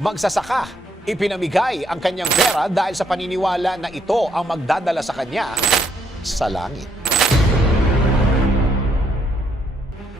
magsasaka. Ipinamigay ang kanyang pera dahil sa paniniwala na ito ang magdadala sa kanya sa langit.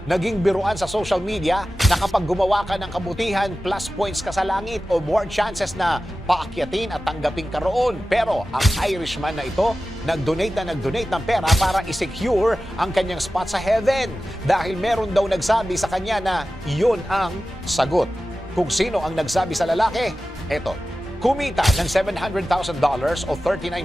Naging biruan sa social media na kapag gumawa ka ng kabutihan, plus points ka sa langit o more chances na paakyatin at tanggapin ka roon. Pero ang Irishman na ito, nag-donate na nag-donate ng pera para i-secure ang kanyang spot sa heaven. Dahil meron daw nagsabi sa kanya na iyon ang sagot. Kung sino ang nagsabi sa lalaki, eto, Kumita ng $700,000 o 39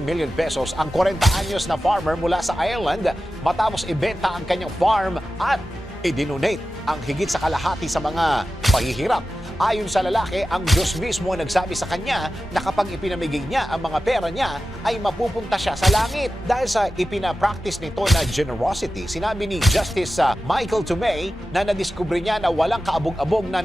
million pesos ang 40 anyos na farmer mula sa Ireland matapos ibenta ang kanyang farm at idinonate ang higit sa kalahati sa mga pahihirap. Ayon sa lalaki, ang Diyos mismo nagsabi sa kanya na kapag ipinamigay niya ang mga pera niya, ay mapupunta siya sa langit. Dahil sa ipinapractice nito na generosity, sinabi ni Justice uh, Michael Tumay na nadiskubre niya na walang kaabog-abog na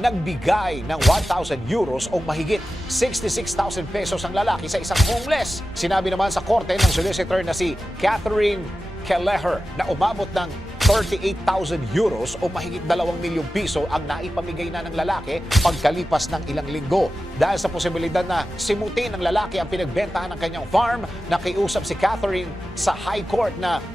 nagbigay ng 1,000 euros o mahigit 66,000 pesos ang lalaki sa isang homeless. Sinabi naman sa korte ng solicitor na si Catherine Kelleher na umabot ng 38,000 euros o mahigit 2 milyong piso ang naipamigay na ng lalaki pagkalipas ng ilang linggo. Dahil sa posibilidad na simutin ng lalaki ang pinagbentahan ng kanyang farm, nakiusap si Catherine sa High Court na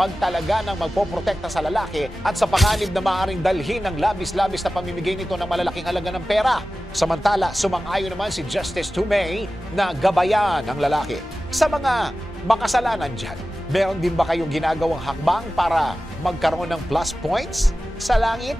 magtalaga ng magpoprotekta sa lalaki at sa panganib na maaaring dalhin ng labis-labis na pamimigay nito ng malalaking halaga ng pera. Samantala, sumang-ayon naman si Justice Tumay na gabayan ang lalaki. Sa mga makasalanan dyan, meron din ba kayong ginagawang hakbang para magkaroon ng plus points sa langit?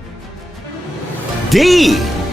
DWIZ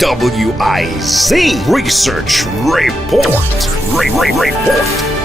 Research Report. Re- Re- Report.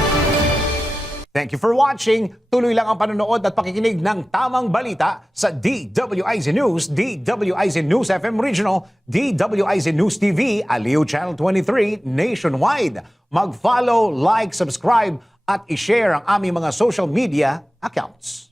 Thank you for watching. Tuloy lang ang panonood at pakikinig ng tamang balita sa DWIZ News, DWIZ News FM Regional, DWIZ News TV, Aliw Channel 23 nationwide. Mag-follow, like, subscribe at i-share ang aming mga social media accounts.